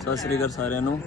ਸਤਿ ਸ੍ਰੀ ਅਕਾਲ ਸਾਰਿਆਂ ਨੂੰ।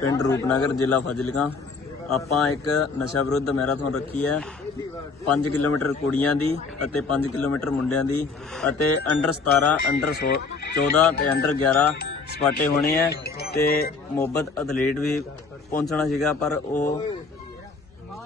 ਪਿੰਡ ਰੂਪਨਗਰ, ਜ਼ਿਲ੍ਹਾ ਫਾਜ਼ਿਲਕਾ। ਆਪਾਂ ਇੱਕ ਨਸ਼ਾ ਵਿਰੁੱਧ ਮੈਰਾਥਨ ਰੱਖੀ ਹੈ। 5 ਕਿਲੋਮੀਟਰ ਕੁੜੀਆਂ ਦੀ ਅਤੇ 5 ਕਿਲੋਮੀਟਰ ਮੁੰਡਿਆਂ ਦੀ ਅਤੇ ਅੰਡਰ 17 ਅੰਡਰ 14 ਤੇ ਅੰਡਰ 11 ਸਪਾਟੇ ਹੋਣੇ ਹੈ ਤੇ ਮੁਹੱਬਤ ਐਥਲੀਟ ਵੀ ਪਹੁੰਚਣਾ ਸੀਗਾ, ਪਰ ਉਹ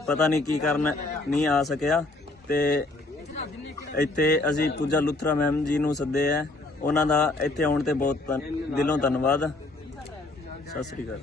ਪਤਾ ਨਹੀਂ ਕੀ ਕਰਨ ਨਹੀਂ ਆ ਸਕਿਆ ਤੇ ਇੱਥੇ ਅਸੀਂ ਪੂਜਾ ਲੁਥਰਾ ਮੈਮ ਜੀ ਨੂੰ ਸੱਦੇ ਹੈ। ਉਹਨਾਂ ਦਾ ਇੱਥੇ ਆਉਣ ਤੇ ਬਹੁਤ ਦਿਲੋਂ ਧੰਨਵਾਦ। ਸਤਿ ਸ੍ਰੀ ਅਕਾਲ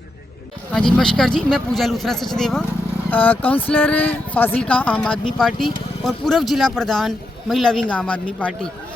हाँ जी नमस्कार जी मैं पूजा लूथरा सचदेवा अ, काउंसलर फाजिल का आम आदमी पार्टी और पूर्व ਜ਼ਿਲ੍ਹਾ ਪ੍ਰਧਾਨ ਮਹਿਲਾ ਵਿੰਗ ਆਮ ਆਦਮੀ ਪਾਰਟੀ ਅ,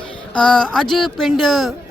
ਅੱਜ ਪਿੰਡ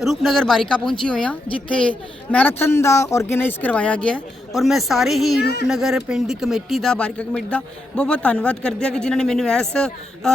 ਰੂਪਨਗਰ ਬਾਰਿਕਾ ਪਹੁੰਚੀ ਹੋਏ ਹਾਂ, ਜਿੱਥੇ ਮੈਰਾਥਨ ਦਾ ਆਰਗੇਨਾਈਜ਼ ਕਰਵਾਇਆ ਗਿਆ ਔਰ ਮੈਂ ਸਾਰੇ ਹੀ ਰੂਪਨਗਰ ਪਿੰਡ ਦੀ ਕਮੇਟੀ ਦਾ, ਬਾਰਿਕਾ ਕਮੇਟੀ ਦਾ ਬਹੁਤ ਬਹੁਤ ਧੰਨਵਾਦ ਕਰਦੀ ਹਾਂ ਕਿ ਜਿਨ੍ਹਾਂ ਨੇ ਮੈਨੂੰ ਇਸ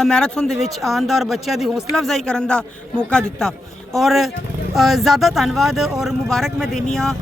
ਮੈਰਾਥਨ ਦੇ ਵਿੱਚ ਆਉਣ ਦਾ ਔਰ ਬੱਚਿਆਂ ਦੀ ਹੌਸਲਾ ਅਫਜ਼ਾਈ ਕਰਨ ਦਾ ਮੌਕਾ ਦਿੱਤਾ। ਔਰ ਜ਼ਿਆਦਾ ਧੰਨਵਾਦ ਔਰ ਮੁਬਾਰਕ ਮੈਂ ਦੇਨੀ ਆ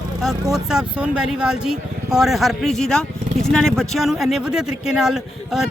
ਕੋਚ ਸਾਹਿਬ ਸੋਨ ਬੈਲੀਵਾਲ ਜੀ ਔਰ ਹਰਪ੍ਰੀਤ ਜੀ ਦਾ। ਕਿ ਜਿਨ੍ਹਾਂ ਨੇ ਬੱਚਿਆਂ ਨੂੰ ਇੰਨੇ ਵਧੀਆ ਤਰੀਕੇ ਨਾਲ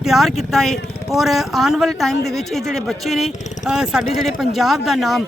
ਤਿਆਰ ਕੀਤਾ ਹੈ ਔਰ ਆਉਣ ਵਾਲੇ ਟਾਈਮ ਦੇ ਵਿੱਚ ਇਹ ਜਿਹੜੇ ਬੱਚੇ ਨੇ ਸਾਡੇ ਜਿਹੜੇ ਪੰਜਾਬ ਦਾ ਨਾਮ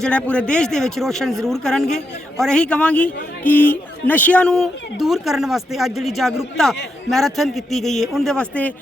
ਜਿਹੜਾ ਪੂਰੇ ਦੇਸ਼ ਦੇ ਵਿੱਚ ਰੋਸ਼ਨ ਜ਼ਰੂਰ ਕਰਨਗੇ। ਔਰ ਇਹੀ ਕਹਾਂਗੀ ਕਿ ਨਸ਼ਿਆਂ ਨੂੰ ਦੂਰ ਕਰਨ ਵਾਸਤੇ ਅੱਜ ਜਿਹੜੀ ਜਾਗਰੂਕਤਾ ਮੈਰਾਥਨ ਕੀਤੀ ਗਈ ਹੈ, ਉਹਦੇ ਵਾਸਤੇ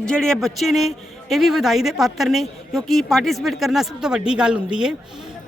ਜਿਹੜੇ ਬੱਚੇ ਨੇ, ਇਹ ਵੀ ਵਧਾਈ ਦੇ ਪਾਤਰ ਨੇ, ਕਿਉਂਕਿ ਪਾਰਟਿਸਿਪੇਟ ਕਰਨਾ ਸਭ ਤੋਂ ਵੱਡੀ ਗੱਲ ਹੁੰਦੀ ਹੈ।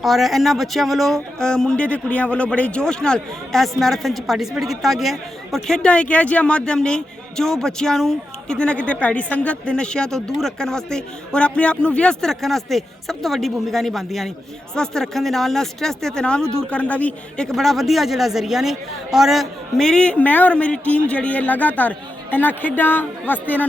ਔਰ ਇਹਨਾਂ ਬੱਚਿਆਂ ਵੱਲੋਂ ਮੁੰਡੇ ਤੇ ਕੁੜੀਆਂ ਵੱਲੋਂ ਬੜੇ ਜੋਸ਼ ਨਾਲ ਇਸ ਮੈਰਾਥਨ 'ਚ ਪਾਰਟਿਸਿਪੇਟ ਕੀਤਾ ਗਿਆ ਔਰ ਖੇਡਾਂ ਇੱਕ ਇਹੋ ਜਿਹਾ ਮਾਧਿਅਮ ਨੇ ਜੋ ਬੱਚਿਆਂ ਨੂੰ ਕਿਤੇ ਨਾ ਕਿਤੇ ਪੈੜੀ ਸੰਗਤ ਦੇ ਨਸ਼ਿਆਂ ਤੋਂ ਦੂਰ ਰੱਖਣ ਵਾਸਤੇ ਔਰ ਆਪਣੇ ਆਪ ਨੂੰ ਵਿਅਸਤ ਰੱਖਣ ਵਾਸਤੇ ਸਭ ਤੋਂ ਵੱਡੀ ਭੂਮਿਕਾ ਨਿਭਾਉਂਦੀਆਂ ਨੇ। ਸਵਸਥ ਰੱਖਣ ਦੇ ਨਾਲ ਨਾਲ ਸਟ੍ਰੈਸ ਤੇ ਤਣਾਅ ਨੂੰ ਦੂਰ ਕਰਨ ਦਾ ਵੀ ਇੱਕ ਬੜਾ ਵਧੀਆ ਜਿਹੜਾ ਜ਼ਰੀਆ ਨੇ। ਔਰ ਮੇਰੀ, ਮੈਂ ਔਰ ਮੇਰੀ ਟੀਮ ਜਿਹੜੀ ਹੈ ਲਗਾਤਾਰ ਇਹਨਾਂ ਖੇਡਾਂ ਵਾਸਤੇ, ਇਹਨਾਂ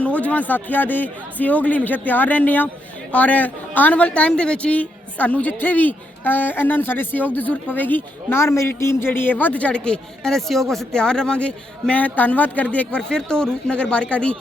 ਨੌਜਵਾਨ ਸਾਥੀਆਂ ਦੇ ਸਹਿਯੋਗ ਲਈ ਹਮੇਸ਼ਾ ਤਿਆਰ ਰਹਿੰਦੇ ਆ ਔਰ ਆਉਣ ਵਾਲੇ ਟਾਈਮ ਦੇ ਵਿੱਚ ਹੀ ਸਾਨੂੰ ਜਿੱਥੇ ਵੀ ਇਹਨਾਂ ਨੂੰ ਸਾਡੇ ਸਹਿਯੋਗ ਦੀ ਜ਼ਰੂਰਤ ਪਵੇਗੀ, ਨਾਲ ਮੇਰੀ ਟੀਮ ਜਿਹੜੀ ਹੈ ਵੱਧ ਚੜ ਕੇ ਇਹਨਾਂ ਸਹਿਯੋਗ ਵਾਸਤੇ ਤਿਆਰ ਰਵਾਂਗੇ। ਮੈਂ ਧੰਨਵਾਦ ਕਰਦੀ ਇੱਕ ਵਾਰ ਫਿਰ ਤੋਂ ਰੂਪਨਗਰ ਬਾਰਿਕਾ ਦੀ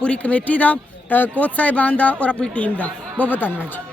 ਪੂਰੀ ਕਮੇਟੀ ਦਾ ਕੋਚ ਸਾਹਿਬਾਨ ਦਾ ਔਰ ਆਪਣੀ ਟੀਮ ਦਾ। ਬਹੁਤ ਬਹੁਤ ਧੰਨਵਾਦ ਜੀ।